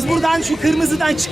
Buradan şu kırmızıdan çık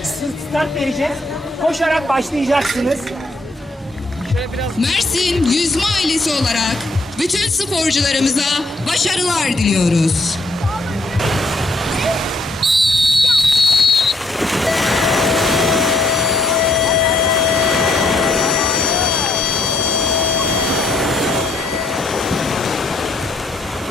start vereceğiz. Koşarak başlayacaksınız. Mersin Yüzme ailesi olarak bütün sporcularımıza başarılar diliyoruz.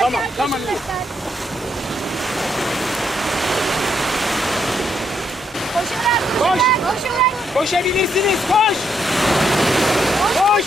Tamam, tamam. Koşarak, koşarak, koşarak. Koşabilirsiniz. Koş. Koş.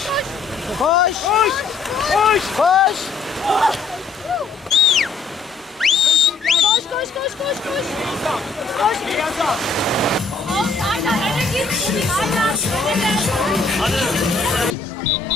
Koş, Koş. Koş. koş. Koş,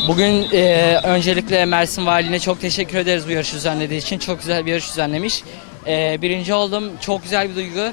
Bugün e, öncelikle Mersin Valiliğine çok teşekkür ederiz bu yarışı düzenlediği için. Çok güzel bir yarış düzenlemiş. E, birinci oldum. Çok güzel bir duygu.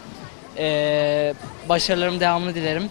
E, başarılarım devamını dilerim.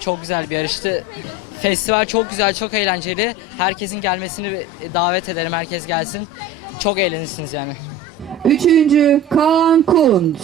Çok güzel bir yarıştı. Festival çok güzel, çok eğlenceli. Herkesin gelmesini davet ederim. Herkes gelsin. Çok eğlenirsiniz yani. Üçüncü Kaan Kunt.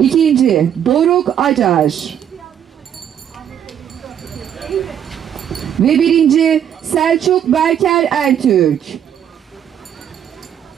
İkinci Doruk Acar. Ve birinci Selçuk Berker Ertürk.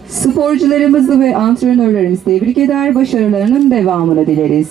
Sporcularımızı ve antrenörlerimizi tebrik eder, başarılarının devamını dileriz.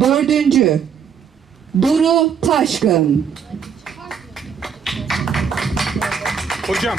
Dördüncü Duru Taşkın. Hocam.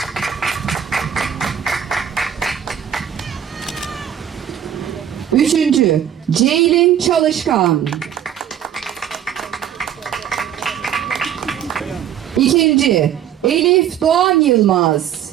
Üçüncü Ceylin Çalışkan. İkinci Elif Doğan Yılmaz.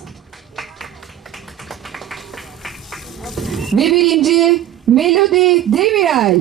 Ve birinci Melodi Demirel.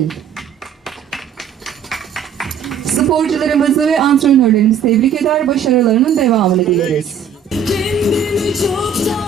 Sporcularımızı ve antrenörlerimizi tebrik eder, başarılarının devamını dileriz. Kendimi çok takdir edeceğim